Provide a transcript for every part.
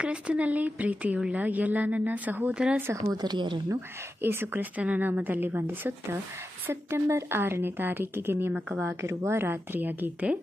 ಕ್ರಿಸ್ತನಲ್ಲಿ ಪ್ರೀತಿಯುಳ್ಳ ಎಲ್ಲ ನನ್ನ ಸಹೋದರ ಸಹೋದರಿಯರನ್ನು ಯೇಸು ಕ್ರಿಸ್ತನ ನಾಮದಲ್ಲಿ ವಂದಿಸುತ್ತಾ ಸೆಪ್ಟೆಂಬರ್ ಆರನೇ ತಾರೀಕಿಗೆ ನೇಮಕವಾಗಿರುವ ರಾತ್ರಿಯ ಗೀತೆ.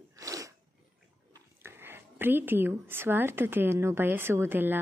ಪ್ರೀತಿಯು ಸ್ವಾರ್ಥತೆಯನ್ನು ಬಯಸುವುದಿಲ್ಲ.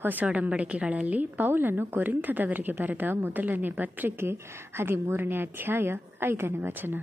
ಹೊಸ ಒಡಂಬಡಿಕೆಗಳಲ್ಲಿ ಪೌಲನು ಕೊರಿಂಥದವರಿಗೆ ಬರೆದ ಮೊದಲನೇ ಪತ್ರಿಕೆ ಹದಿಮೂರನೇ ಅಧ್ಯಾಯ ಐದನೇ ವಚನ.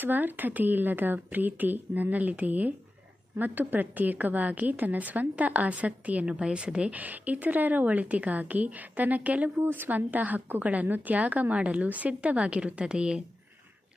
ಸ್ವಾರ್ಥತೆಯಿಲ್ಲದ ಪ್ರೀತಿ ನನ್ನಲ್ಲಿದೆಯೇ? ಮತ್ತು ಪ್ರತ್ಯೇಕವಾಗಿ ತನ್ನ ಸ್ವಂತ ಆಸಕ್ತಿಯನ್ನು ಬಯಸದೆ ಇತರರ ಒಳಿತಿಗಾಗಿ ತನ್ನ ಕೆಲವು ಸ್ವಂತ ಹಕ್ಕುಗಳನ್ನು ತ್ಯಾಗ ಮಾಡಲು ಸಿದ್ಧವಾಗಿರುತ್ತದೆಯೇ?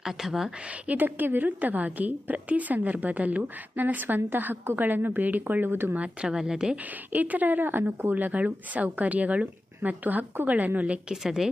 ಅಥವಾ ಇದಕ್ಕೆ ವಿರುದ್ಧವಾಗಿ ಪ್ರತಿ ಸಂದರ್ಭದಲ್ಲೂ ನನ್ನ ಸ್ವಂತ ಹಕ್ಕುಗಳನ್ನು ಬೇಡಿಕೊಳ್ಳುವುದು ಮಾತ್ರವಲ್ಲದೆ ಇತರರ ಅನುಕೂಲಗಳು, ಸೌಕರ್ಯಗಳು ಮತ್ತು ಹಕ್ಕುಗಳನ್ನು ಲೆಕ್ಕಿಸದೆ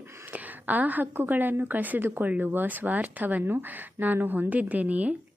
ಆ ಹಕ್ಕುಗಳನ್ನು ಕಸಿದುಕೊಳ್ಳುವ ಸ್ವಾರ್ಥವನ್ನು ನಾನು ಹೊಂದಿದ್ದೇನೆಯೇ?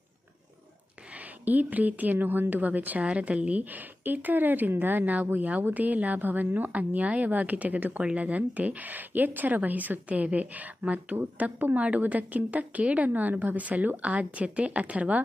ಈ ಪ್ರೀತಿಯನ್ನು ಹೊಂದುವ ವಿಚಾರದಲ್ಲಿ ಇತರರಿಂದ ನಾವು ಯಾವುದೇ ಲಾಭವನ್ನು ಅನ್ಯಾಯವಾಗಿ ತೆಗೆದುಕೊಳ್ಳದಂತೆ ಎಚ್ಚರ ವಹಿಸುತ್ತೇವೆ ಮತ್ತು ತಪ್ಪು ಮಾಡುವುದಕ್ಕಿಂತ ಕೇಡನ್ನು ಅನುಭವಿಸಲು ಆದ್ಯತೆ ಅಥವಾ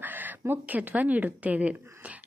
ಮುಖ್ಯತ್ವ ನೀಡುತ್ತೇವೆ.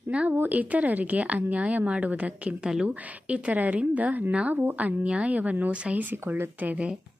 ನಾವು ಇತರರಿಗೆ ಅನ್ಯಾಯ ಮಾಡುವುದಕ್ಕಿಂತಲೂ ಇತರರಿಂದ ನಾವು ಅನ್ಯಾಯವನ್ನು ಸಹಿಸಿಕೊಳ್ಳುತ್ತೇವೆ.